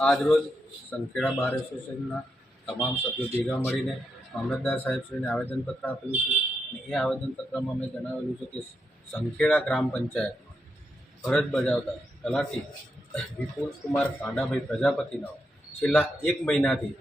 આજરોજ સંખેડા બાર એસોસિએશનના તમામ સભ્યો ભેગા મળીને મામલતદાર સાહેબશ્રીને આવેદનપત્ર આપેલું છે અને એ આવેદનપત્રમાં મેં જણાવેલું છે કે સંખેડા ગ્રામ પંચાયતમાં ફરજ બજાવતા તલાટી વિપુલ કુમાર કાંડાભાઈ પ્રજાપતિના છેલ્લા એક મહિનાથી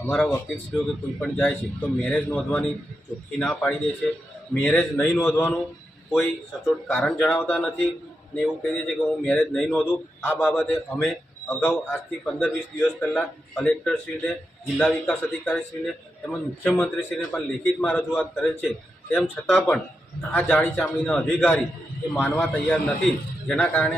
અમારા વકીલશ્રીઓ કે કોઈ પણ જાય છે તો મેરેજ નોંધવાની ચોખ્ખી ના પાડી દે છે. મેરેજ નહીં નોંધવાનું કોઈ સચોટ કારણ જણાવતા નથી ને એવું કહી દે છે કે હું મેરેજ નહીં નોંધું. આ બાબતે અમે અગાઉ આજથી પંદર વીસ દિવસ પહેલાં કલેક્ટરશ્રીને જિલ્લા વિકાસ અધિકારીશ્રીને તેમજ મુખ્યમંત્રીશ્રીને પણ લેખિતમાં રજૂઆત કરેલ છે. તેમ છતાં પણ આ જાળી ચામડીના અધિકારી એ માનવા તૈયાર નથી. જેના કારણે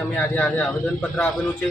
અમે આજે આજે આવેદનપત્ર આપેલું છે.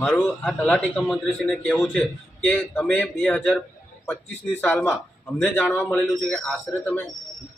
મારું આ તલાટી કમ મંત્રીશ્રીને કહેવું છે કે તમે બે હજાર પચીસની સાલમાં અમને જાણવા મળેલું છે કે આશરે તમે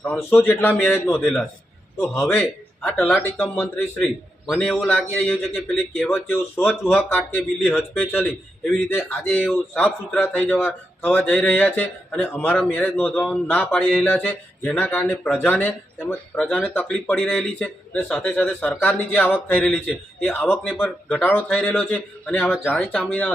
ત્રણસો જેટલા મેરેજ નોંધેલા છે. તો હવે આ તલાટીકમ મંત્રી શ્રી, મને એવું લાગી રહ્યું છે કે પેલી કહેવત જેવું સો ચૂહા કાટકે બિલ્લી હજપે ચલી. એવી રીતે આજે એવું સાફ સુથરા થઈ જવા, થવા જઈ રહ્યા છે અને અમારા મેરેજ નોંધવાનું ના પાડી રહેલા છે, જેના કારણે પ્રજાને તેમજ પ્રજાને તકલીફ પડી રહેલી છે અને સાથે સાથે સરકારની જે આવક થઈ રહેલી છે, એ આવકને પણ ઘટાડો થઈ રહેલો છે અને આવા જાણી ચામડીના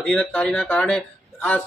અધિકારીના કારણે આ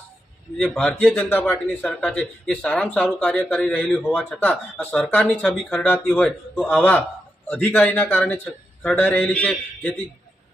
જે ભારતીય જનતા પાર્ટીની સરકાર છે, એ સારામાં સારું કાર્ય કરી રહેલી હોવા છતાં આ સરકારની છબી ખરડાતી હોય તો આવા અધિકારીના કારણે ખરડાઈ રહેલી છે. જેથી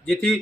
જેથી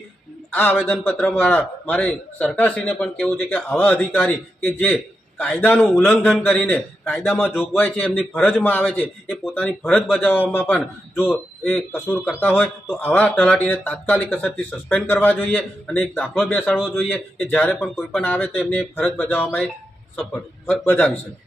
આ આવેદનપત્ર દ્વારા મારે સરકારશ્રીને પણ કહેવું છે કે આવા અધિકારી કે જે કાયદાનું ઉલ્લંઘન કરીને કાયદામાં જોગવાઈ છે, એમની ફરજમાં આવે છે, એ પોતાની ફરજ બજાવવામાં પણ જો એ કસૂર કરતા હોય, તો આવા તલાટીને તાત્કાલિક અસરથી સસ્પેન્ડ કરવા જોઈએ અને એક દાખલો બેસાડવો જોઈએ કે જ્યારે પણ કોઈ પણ આવે તો એમને ફરજ બજાવવામાં એ સફળ બજાવી શકે.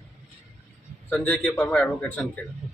સંજય કે પરમાર એડવોકેટ સંખેડા